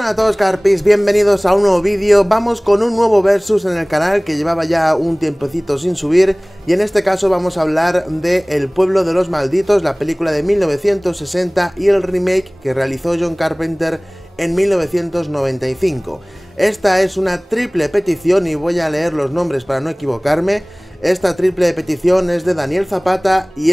Hola a todos Carpis, bienvenidos a un nuevo vídeo, vamos con un nuevo versus en el canal que llevaba ya un tiempecito sin subir y en este caso vamos a hablar de El pueblo de los malditos, la película de 1960 y el remake que realizó John Carpenter en 1995. Esta es una triple petición y voy a leer los nombres para no equivocarme. Esta triple petición es de Daniel Zapata y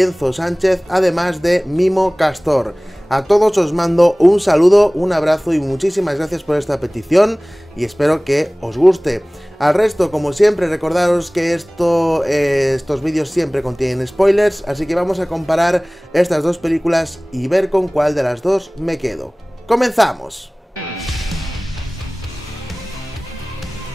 Enzo Sánchez, además de Mimo Castor. A todos os mando un saludo, un abrazo y muchísimas gracias por esta petición y espero que os guste. Al resto, como siempre, recordaros que eh, estos vídeos siempre contienen spoilers, así que vamos a comparar estas dos películas y ver con cuál de las dos me quedo. ¡Comenzamos!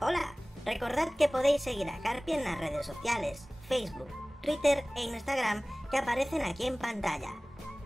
Hola, Recordad que podéis seguir a Carpi en las redes sociales, Facebook, Twitter e Instagram que aparecen aquí en pantalla.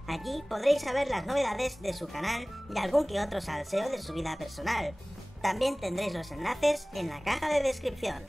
Allí podréis saber las novedades de su canal y algún que otro salseo de su vida personal. También tendréis los enlaces en la caja de descripción.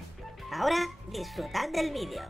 Ahora disfrutad del vídeo.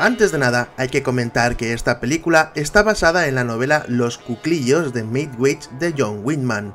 Antes de nada, hay que comentar que esta película está basada en la novela Los cuclillos de Midwich de John Whitman.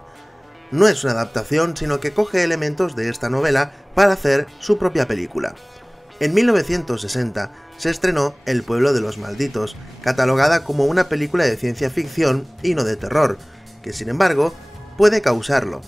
No es una adaptación, sino que coge elementos de esta novela para hacer su propia película. En 1960 se estrenó El pueblo de los malditos, catalogada como una película de ciencia ficción y no de terror, que sin embargo puede causarlo.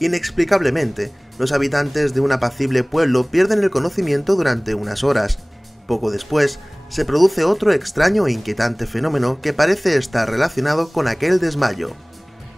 Inexplicablemente, los habitantes de un apacible pueblo pierden el conocimiento durante unas horas, poco después, se produce otro extraño e inquietante fenómeno que parece estar relacionado con aquel desmayo.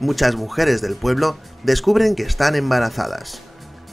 Muchas mujeres del pueblo descubren que están embarazadas.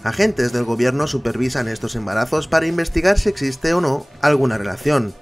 Agentes del gobierno supervisan estos embarazos para investigar si existe o no alguna relación.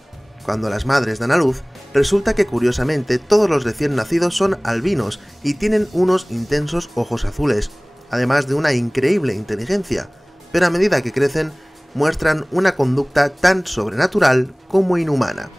Cuando las madres dan a luz, resulta que curiosamente todos los recién nacidos son albinos y tienen unos intensos ojos azules, además de una increíble inteligencia, pero a medida que crecen muestran una conducta tan sobrenatural como inhumana.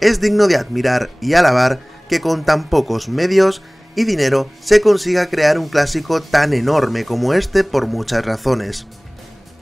Es digno de admirar y alabar que con tan pocos medios y dinero se consiga crear un clásico tan enorme como este por muchas razones.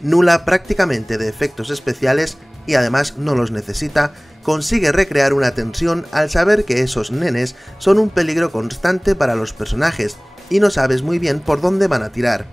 Nula prácticamente de efectos especiales y además no los necesita, consigue recrear una tensión al saber que esos nenes son un peligro constante para los personajes y no sabes muy bien por dónde van a tirar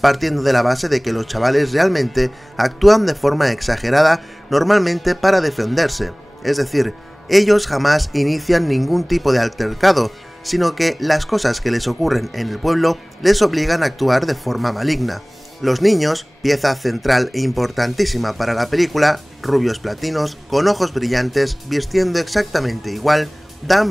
partiendo de la base de que los chavales realmente actúan de forma exagerada normalmente para defenderse, es decir, ellos jamás inician ningún tipo de altercado, sino que las cosas que les ocurren en el pueblo les obligan a actuar de forma maligna. Los niños, pieza central e importantísima para la película, rubios platinos, con ojos brillantes, vistiendo exactamente igual, dan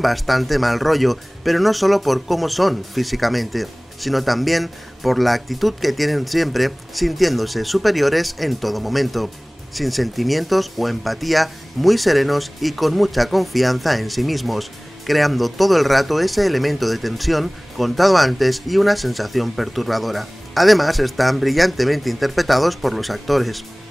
bastante mal rollo, pero no solo por cómo son físicamente, sino también por la actitud que tienen siempre, sintiéndose superiores en todo momento, sin sentimientos o empatía, muy serenos y con mucha confianza en sí mismos, creando todo el rato ese elemento de tensión contado antes y una sensación perturbadora. Además, están brillantemente interpretados por los actores.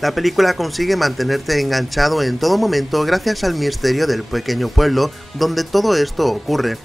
La película consigue mantenerte enganchado en todo momento gracias al misterio del pequeño pueblo donde todo esto ocurre,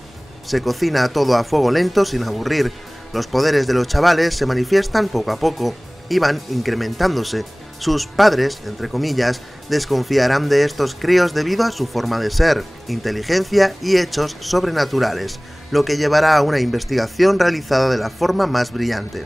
se cocina todo a fuego lento sin aburrir. Los poderes de los chavales se manifiestan poco a poco y van incrementándose. Sus padres, entre comillas, desconfiarán de estos críos debido a su forma de ser, inteligencia y hechos sobrenaturales, lo que llevará a una investigación realizada de la forma más brillante.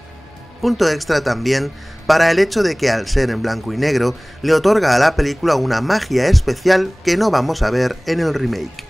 Punto extra también para el hecho de que al ser en blanco y negro le otorga a la película una magia especial que no vamos a ver en el remake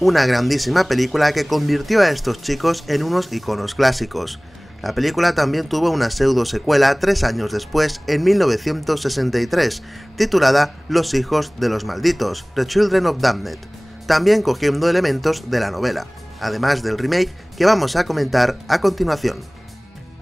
una grandísima película que convirtió a estos chicos en unos iconos clásicos. La película también tuvo una pseudo secuela tres años después, en 1963, titulada Los hijos de los malditos, The Children of Damned, también cogiendo elementos de la novela, además del remake que vamos a comentar a continuación.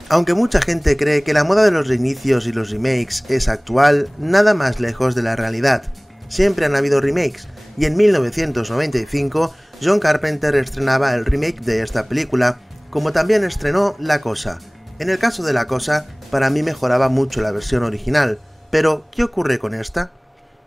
Aunque mucha gente cree que la moda de los reinicios y los remakes es actual, nada más lejos de la realidad. Siempre han habido remakes, y en 1995 John Carpenter estrenaba el remake de esta película, como también estrenó La Cosa. En el caso de La Cosa, para mí mejoraba mucho la versión original, pero ¿qué ocurre con esta?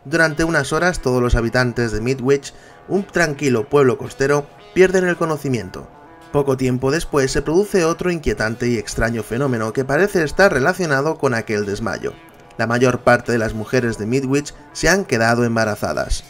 Durante unas horas todos los habitantes de Midwich, un tranquilo pueblo costero, pierden el conocimiento. Poco tiempo después se produce otro inquietante y extraño fenómeno que parece estar relacionado con aquel desmayo. La mayor parte de las mujeres de Midwich se han quedado embarazadas.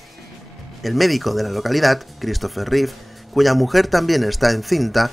El médico de la localidad, Christopher Reeve, cuya mujer también está encinta,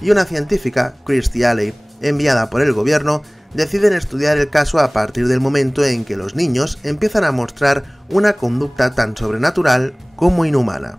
y una científica, Christy Alley, enviada por el gobierno, deciden estudiar el caso a partir del momento en que los niños empiezan a mostrar una conducta tan sobrenatural como inhumana.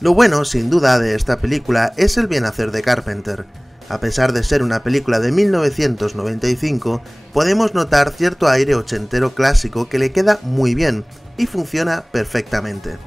Lo bueno, sin duda, de esta película es el bien hacer de Carpenter. A pesar de ser una película de 1995, podemos notar cierto aire ochentero clásico que le queda muy bien y funciona perfectamente.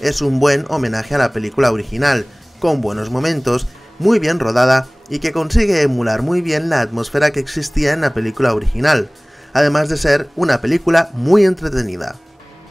Es un buen homenaje a la película original, con buenos momentos, muy bien rodada y que consigue emular muy bien la atmósfera que existía en la película original, además de ser una película muy entretenida.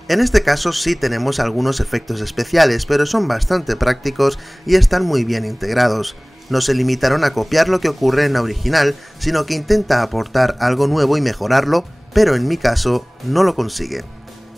En este caso sí tenemos algunos efectos especiales, pero son bastante prácticos y están muy bien integrados. No se limitaron a copiar lo que ocurre en la original, sino que intenta aportar algo nuevo y mejorarlo, pero en mi caso no lo consigue.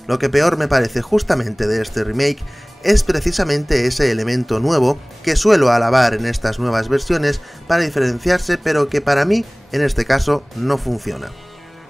Lo que peor me parece justamente de este remake es precisamente ese elemento nuevo que suelo alabar en estas nuevas versiones para diferenciarse pero que para mí en este caso no funciona.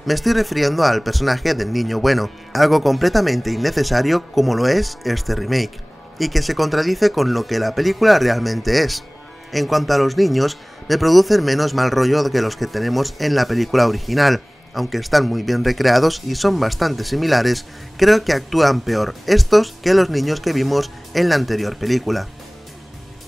Me estoy refiriendo al personaje del niño bueno, algo completamente innecesario como lo es este remake, y que se contradice con lo que la película realmente es. En cuanto a los niños, me producen menos mal rollo que los que tenemos en la película original, aunque están muy bien recreados y son bastante similares, creo que actúan peor estos que los niños que vimos en la anterior película.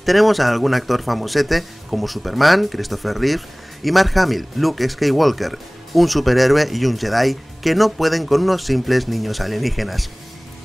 Tenemos a algún actor famosete como Superman, Christopher Reeve y Mark Hamill, Luke Skywalker, un superhéroe y un Jedi que no pueden con unos simples niños alienígenas.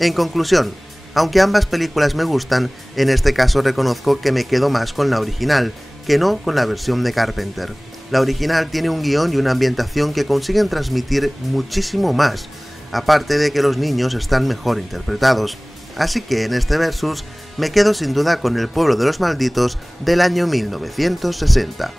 En conclusión, aunque ambas películas me gustan, en este caso reconozco que me quedo más con la original, que no con la versión de Carpenter. La original tiene un guion y una ambientación que consiguen transmitir muchísimo más, aparte de que los niños están mejor interpretados. Así que en este versus me quedo sin duda con el pueblo de los malditos del año 1960.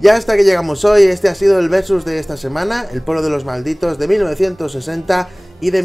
Ya hasta que llegamos hoy, este ha sido el versus de esta semana, El pueblo de los malditos de 1960 y de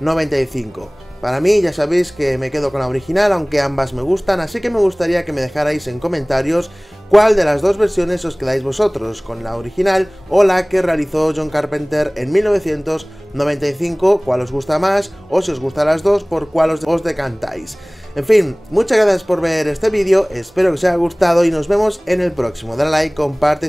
1995. Para mí ya sabéis que me quedo con la original, aunque ambas me gustan, así que me gustaría que me dejarais en comentarios cuál de las dos versiones os quedáis vosotros, con la original o la que realizó John Carpenter en 1995, cuál os gusta más, o si os gustan las dos, por cuál os decantáis. En fin, muchas gracias por ver este vídeo, espero que os haya gustado y nos vemos en el próximo. Dale like, comparte,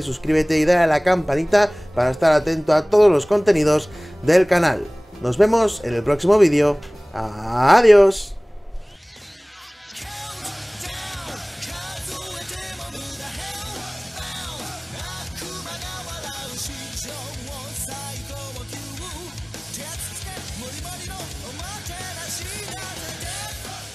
suscríbete y dale a la campanita para estar atento a todos los contenidos del canal. Nos vemos en el próximo vídeo. Adiós.